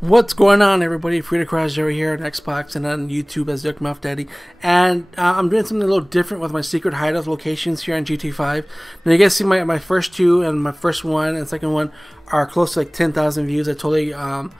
What's going on, everybody? Crash Zero here on Xbox and on YouTube as Yuck Mouth Daddy, and uh, I'm doing something a little different with my secret hideout locations here on GT5. Now, you guys see my my first two and my first one and second one are close to like 10,000 views. I totally um,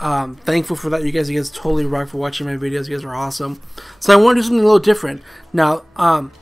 um, thankful for that. You guys, you guys totally rock for watching my videos. You guys are awesome. So I want to do something a little different now. Um,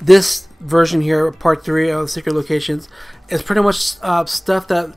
this version here, part three of secret locations, is pretty much uh, stuff that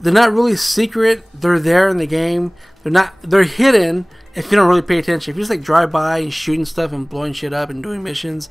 they're not really secret. They're there in the game. They're not. They're hidden if you don't really pay attention. If you just like drive by and shooting stuff and blowing shit up and doing missions,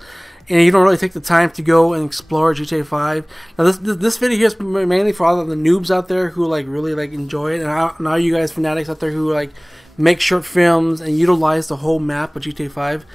and you don't really take the time to go and explore GTA 5. Now this this, video here is mainly for all of the noobs out there who like really like enjoy it, and now you guys fanatics out there who like make short films and utilize the whole map of GTA 5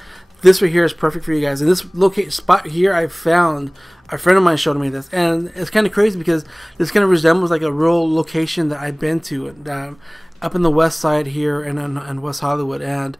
this right here is perfect for you guys. And this locate spot here I found a friend of mine showed me this, and it's kind of crazy because this kind of resembles like a real location that I've been to, um, up in the west side here and in, in West Hollywood, and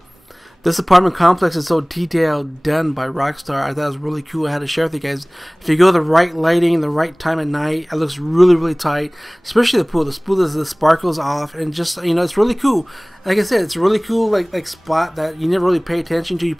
this apartment complex is so detailed done by Rockstar. I thought it was really cool. I had to share with you guys. If you go the right lighting, the right time at night, it looks really, really tight. Especially the pool. The pool is the sparkles off, and just you know, it's really cool. Like I said, it's really cool like like spot that you never really pay attention to. You,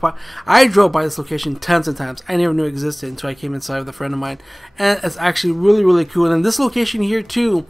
I drove by this location tons of times. I never knew it existed until I came inside with a friend of mine, and it's actually really, really cool. And then this location here too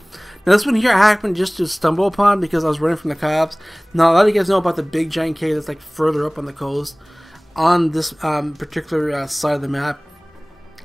this one here I happened just to stumble upon because I was running from the cops. Now a lot of you guys know about the big giant cave that's like further up on the coast on this um, particular uh, side of the map.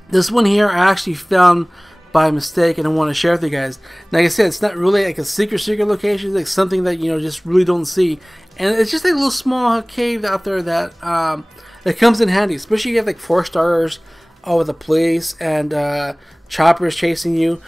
This one here I actually found by mistake and I want to share with you guys. Now, like I said, it's not really like a secret secret location. It's like something that you know just really don't see, and it's just like a little small cave out there that um, that comes in handy, especially if you have like four stars oh, with the police and uh, choppers chasing you.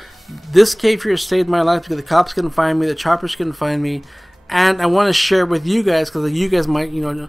This cave here saved my life because the cops couldn't find me, the choppers couldn't find me, and I want to share with you guys because you guys might, you know,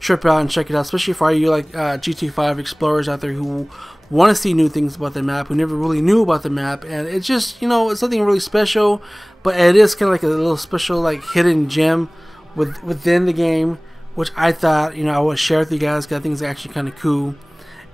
trip out and check it out, especially for you like uh, GT5 explorers out there who want to see new things about the map, who never really knew about the map, and it's just, you know, it's something really special, but it is kind of like a little special, like hidden gem with within the game, which I thought, you know, I would share with you guys because I think it's actually kind of cool,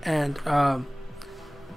and um,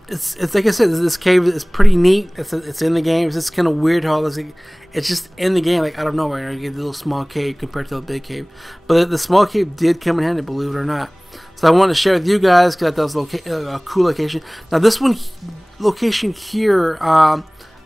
it's it's like I said, this cave is pretty neat. It's it's in the game. It's just kind of weird how it's like, it's just in the game, like out of nowhere. You get a little small cave compared to the big cave, but the small cave did come in handy, believe it or not. So I wanted to share with you guys because that was loca- a cool location. Now this one location here, um,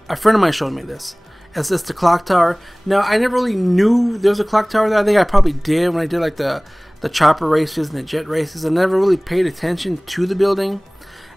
a friend of mine showed me this. It's, it's the clock tower. Now I never really knew there was a clock tower there. I think I probably did when I did like the the chopper races and the jet races. I never really paid attention to the building.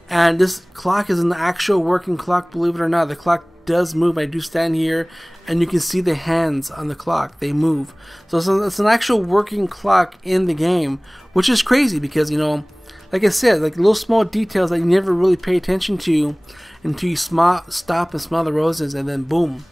And this clock is an actual working clock, believe it or not. The clock does move. I do stand here and you can see the hands on the clock. They move. So it's, a, it's an actual working clock in the game, which is crazy because, you know, like I said, like little small details that you never really pay attention to until you sm- stop and smell the roses and then boom.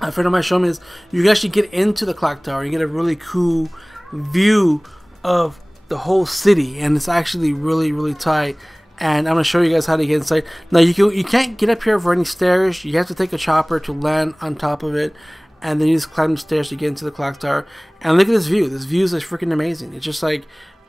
A friend of mine showed me this. You can actually get into the clock tower. You get a really cool view of the whole city and it's actually really, really tight and I'm gonna show you guys how to get inside. Now you can you can't get up here for any stairs. You have to take a chopper to land on top of it, and then you just climb the stairs to get into the clock tower. And look at this view. This view is like freaking amazing. It's just like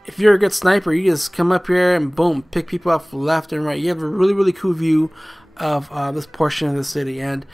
if you're a good sniper, you just come up here and boom, pick people off left and right. You have a really really cool view of uh, this portion of the city and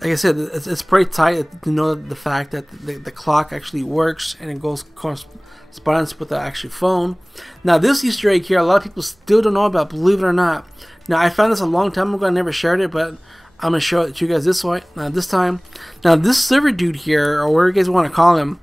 like I said, it's, it's pretty tight to know the fact that the, the clock actually works and it goes corresponds with the actual phone. Now, this Easter egg here, a lot of people still don't know about, believe it or not. Now, I found this a long time ago. I never shared it, but I'm gonna show it to you guys this way. Uh, this time, now this server dude here, or whatever you guys want to call him,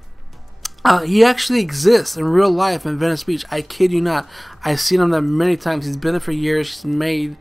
uh, he actually exists in real life in Venice Beach. I kid you not. I've seen him there many times. He's been there for years. He's made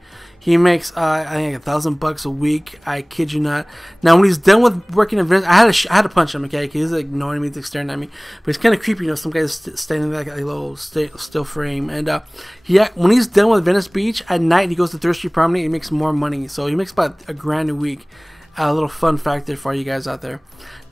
he makes, uh, I think, a thousand bucks a week. I kid you not. Now, when he's done with working in Venice, I had to, I had to punch him, okay? He's ignoring me, he's staring at me. But he's kind of creepy, you know. Some guy's st standing there like a little st still frame. And uh, he, when he's done with Venice Beach at night, he goes to Third Street Promenade. He makes more money, so he makes about a grand a week. A little fun fact there for you guys out there.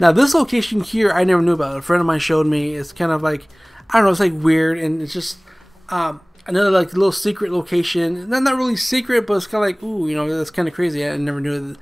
Now, this location here, I never knew about. A friend of mine showed me. It's kind of like, I don't know, it's like weird, and it's just. Um, another like little secret location. Not not really secret, but it's kind of like ooh, you know, that's kind of crazy. I never knew it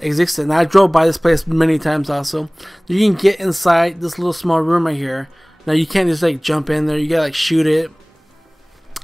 existed. And I drove by this place many times also. You can get inside this little small room right here. Now you can't just like jump in there. You gotta like shoot it.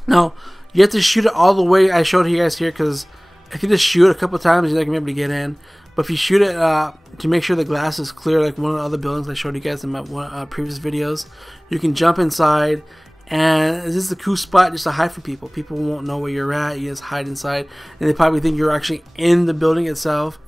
Now you have to shoot it all the way. I showed you guys here because if you just shoot a couple times, you're not gonna be able to get in. But if you shoot it uh, to make sure the glass is clear, like one of the other buildings I showed you guys in my uh, previous videos, you can jump inside. And this is a cool spot just to hide from people. People won't know where you're at. You just hide inside, and they probably think you're actually in the building itself.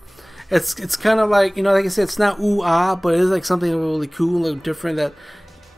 It's it's kind of like you know, like I said, it's not ooh ah, but it is like something really cool, like different that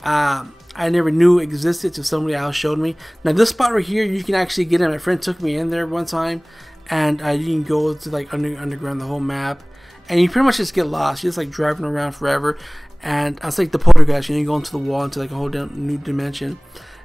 um, I never knew existed till somebody else showed me. Now this spot right here, you can actually get in. My friend took me in there one time, and uh, you can go to like under underground the whole map, and you pretty much just get lost. You're just like driving around forever, and it's like the poltergeist. You know, you go into the wall into like a whole new dimension.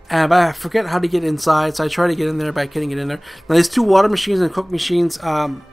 And but I forget how to get inside, so I try to get in there by getting it in there. Now there's two water machines and cook machines. Um,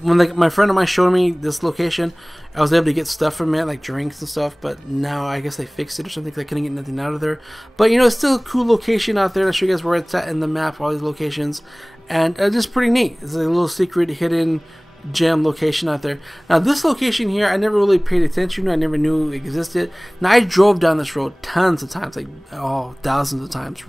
when my friend of mine showed me this location, I was able to get stuff from it, like drinks and stuff. But now I guess they fixed it or something. Cause I couldn't get nothing out of there. But you know, it's still a cool location out there. I'll show you guys where it's at in the map, all these locations, and uh, just pretty neat. It's a little secret hidden gem location out there. Now this location here, I never really paid attention to. I never knew existed. Now I drove down this road tons of times, like oh thousands of times,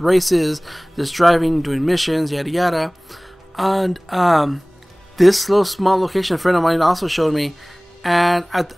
races, just driving, doing missions, yada yada, and um, this little small location, a friend of mine also showed me, and at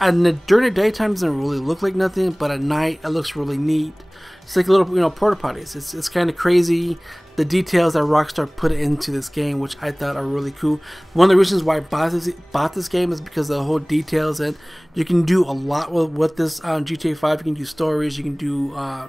and during the daytime doesn't really look like nothing, but at night it looks really neat. It's like a little, you know, porta potties. It's it's kind of crazy the details that Rockstar put into this game, which I thought are really cool. One of the reasons why I bought this, bought this game is because the whole details, and you can do a lot with, with this um, GTA 5. You can do stories, you can do, uh,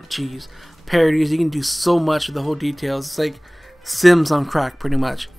parodies, you can do so much with the whole details. It's like Sims on crack, pretty much.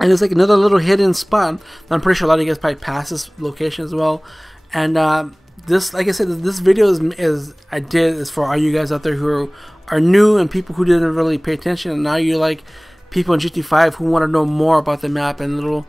And there's like another little hidden spot. I'm pretty sure a lot of you guys probably pass this location as well. And um, this, like I said, this video is, is I did is for all you guys out there who are, new and people who didn't really pay attention. And now you're like people in GT5 who want to know more about the map and little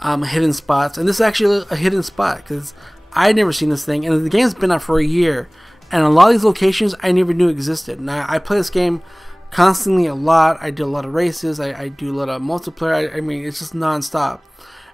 um, hidden spots. And this is actually a hidden spot because I never seen this thing. And the game's been out for a year. And a lot of these locations I never knew existed. Now I play this game constantly a lot. I do a lot of races. I, I do a lot of multiplayer. I, I, mean, it's just non-stop.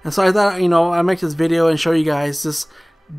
And so I thought, you know, I make this video and show you guys this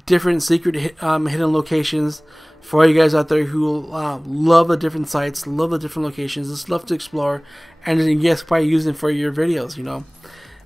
different secret um, hidden locations for you guys out there who uh, love the different sites, love the different locations, just love to explore, and then yes, probably use them for your videos, you know.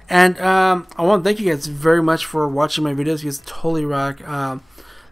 And um, I want to thank you guys very much for watching my videos. You guys totally rock. Um,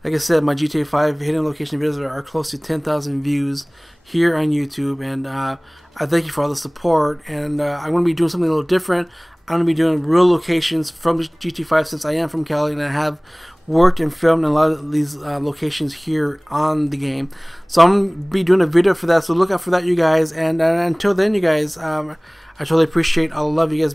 like I said, my GTA 5 hidden location videos are, are close to 10,000 views here on YouTube, and uh, I thank you for all the support. And uh, I'm going to be doing something a little different. I'm going to be doing real locations from GT5 since I am from Cali and I have worked and filmed in a lot of these uh, locations here on the game. So I'm going to be doing a video for that, so look out for that, you guys. And uh, until then, you guys, um, I totally appreciate all the love you guys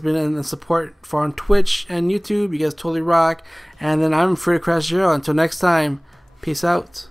been in the support for on Twitch and YouTube. You guys totally rock. And then I'm Frito Crash Zero. Until next time, peace out.